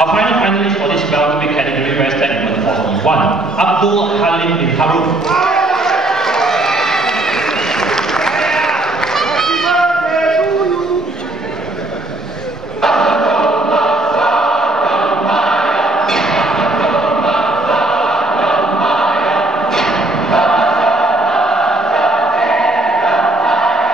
Our final finalist for this welterweight category wears tag number 41, Abdul Halim bin Haruf.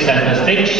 extend the stage.